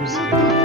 music.